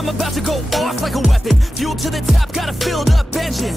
I'm about to go off like a weapon. Fuel to the top, got a filled up engine.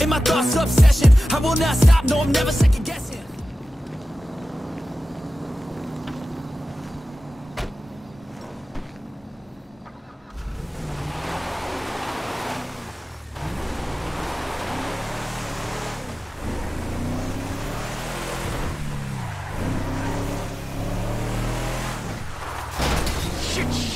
In my thoughts, obsession. I will not stop, no, I'm never second guessing.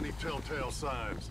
Any telltale signs.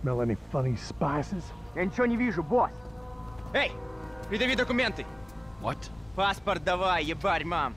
Smell any funny spices? Я ничего не вижу, босс. Эй, передави документы. What? Паспорт давай, ебарь, мам.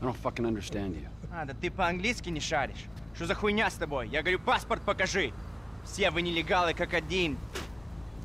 I don't fucking understand you. А, да ты по-английски не шаришь. Что за хуйня с тобой? Я говорю, паспорт покажи. Все вы нелегалы как один.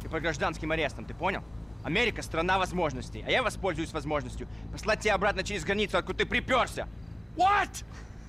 Ты под гражданским арестом, ты понял? Америка — страна возможностей, а я воспользуюсь возможностью послать тебя обратно через границу, откуда ты приперся. What?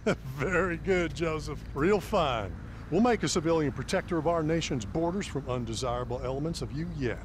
Very good, Josef. Real fine. We'll make a civilian protector of our nation's borders from undesirable elements of you yet.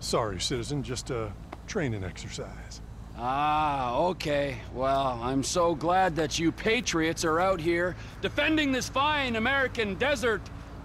Sorry, citizen, just a training exercise. Ah, okay. Well, I'm so glad that you patriots are out here defending this fine American desert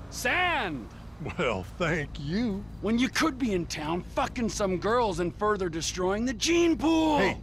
sand. Well, thank you. When you could be in town fucking some girls and further destroying the gene pool. Hey,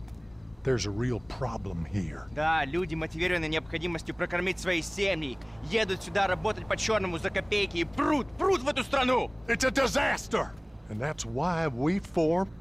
there's a real problem here. Да, люди, мотивированы необходимостью прокормить свои семьи, едут сюда работать по-черному за копейки и прут, прут в эту страну! It's a disaster! And that's why we formed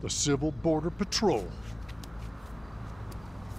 the Civil Border Patrol.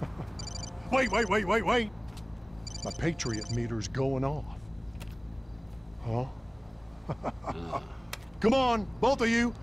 wait, wait, wait, wait, wait! My Patriot meter's going off. Huh? come on, both of you.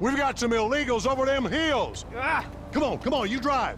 We've got some illegals over them hills. А! Come on, come on, you drive.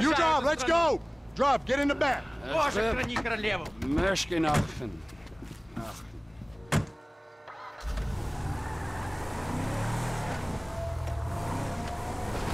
you drive, let's go. Drive, get in the back.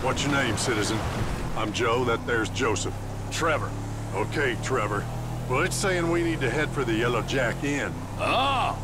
What's your name, citizen? I'm Joe, that there's Josef. Trevor. Okay, Trevor. Well, it's saying we need to head for the Yellow Jack Inn. Oh,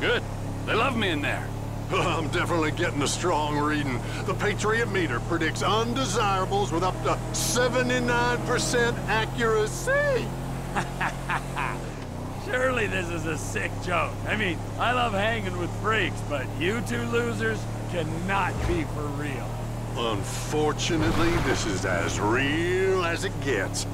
good. They love me in there. I'm definitely getting a strong reading. The Patriot meter predicts undesirables with up to 79% accuracy. Surely this is a sick joke. I mean, I love hanging with freaks, but you two losers cannot be for real. Unfortunately, this is as real as it gets.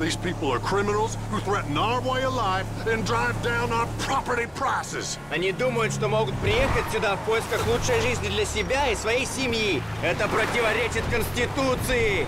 These people are criminals who threaten our way of life and drive down our property prices. Они думают, что могут приехать сюда в поисках лучшей жизни для себя и своей семьи. Это противоречит Конституции.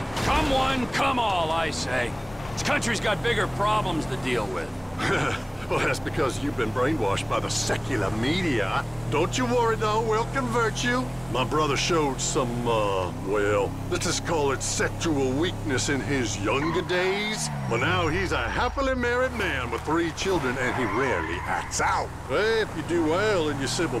Come one, come all, I say. This country's got bigger problems to deal with. well, that's because you've been brainwashed by the secular media. Don't you worry, though. We'll convert you. My brother showed some, uh, well, let's just call it sexual weakness in his younger days. But now he's a happily married man with three children, and he rarely acts out. Well, if you do well in your civil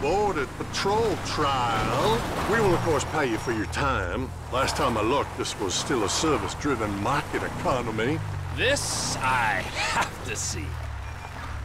border patrol trial, we will, of course, pay you for your time. Last time I looked, this was still a service-driven market economy. This I have to see.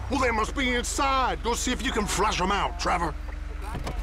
Well, they must be inside. Go see if you can flush them out, Trevor.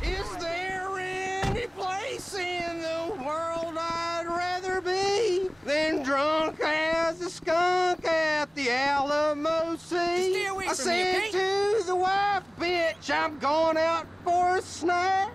Is there any place in the world I'd rather be than drunk as a skunk at the Alamo Sea? stay away I from me, said okay? to the wife, bitch, I'm going out for a snack.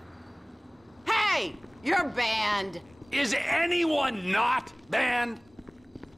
Hey, you're banned. Is anyone not banned?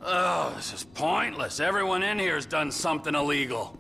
Oh, this is pointless. Everyone in here has done something illegal.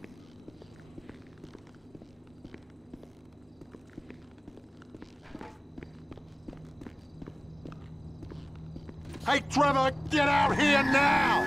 Hey, Trevor, get out here now!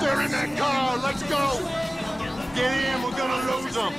They're in that car, let's go! Get in, we're gonna lose them!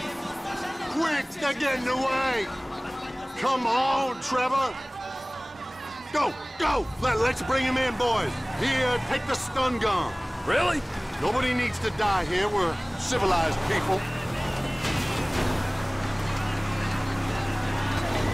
Quick, they're getting away! Come on, Trevor! Go, go! Let, let's bring him in, boys! Here, take the stun gun! Really? Nobody needs to die here, we're civilized people.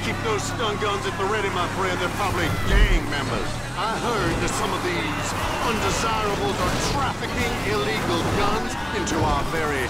Keep those stun guns at the ready, my friend. They're probably gang members. I heard that some of these undesirables are trafficking illegal guns into our very...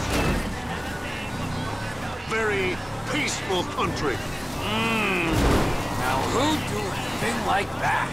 very peaceful country. Mmm. Now who'd do a thing like that?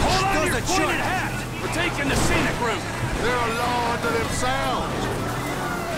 Hold on your pointed hat! We're taking the scenic route. They're a law unto themselves.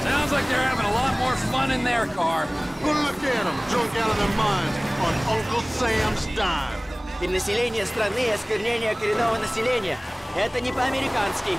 Sounds like they're having a lot more fun in their car. Well, look at them, drunk out of their minds on Uncle Sam's dime. Перенаселение страны и осквернение коренного населения. Это не по-американски.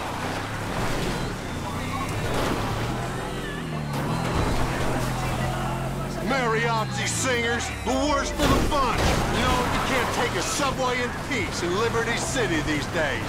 Mariachi singers, the worst of the bunch. You know, you can't take a subway in peace in Liberty City these days.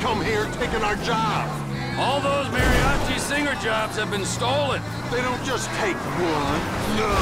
come here taking our jobs. All those mariachi singer jobs have been stolen. They don't just take one, no.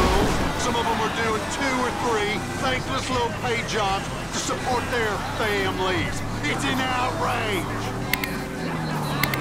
Some of them are doing two or three thankless little pay jobs to support their families. It's an outrage.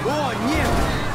Boy, yeah.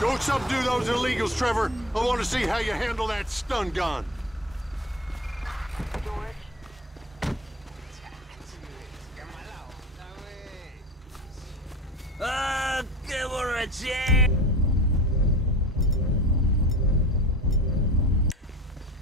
Go subdue those illegals, Trevor. I want to see how you handle that stun gun.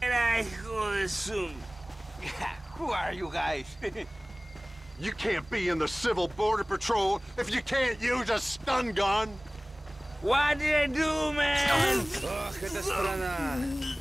And I will assume. Who are you guys? you can't be in the Civil Border Patrol if you can't use a stun gun. What did I do, man?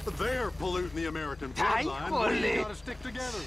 They're polluting the American bloodline. We gotta stick together.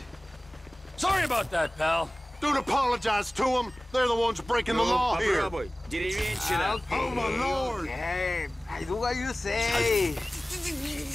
Sorry about that, pal. Don't apologize to them. They're the ones breaking the law here. попробуй. Деревенщина. Oh, my lord. Hey, I do what you say.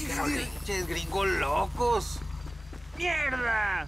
Pero pinches gringos locos. ¡Mierda!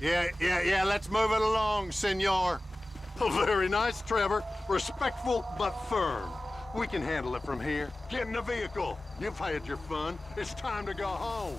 Yeah, yeah, yeah, let's move it along, senor. Oh, very nice, Trevor. Respectful, but firm. We can handle it from here. Get in the vehicle. You've had your fun. It's time to go home.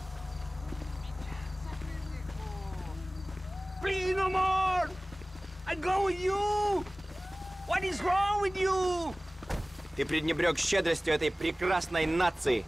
Please, no more! I go with you! What is wrong with you? Ты пренебрег щедростью этой прекрасной нации.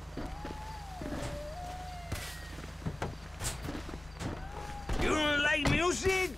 You don't like music?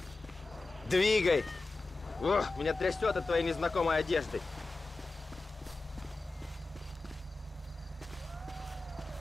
Двигай! Ох, меня трясет от твоей незнакомой одежды.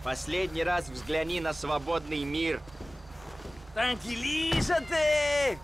Последний раз взгляни на свободный мир. Tranquilízate!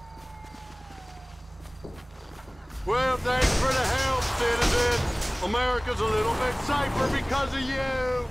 Well, thanks for the help, citizen. America's a little bit safer because of you.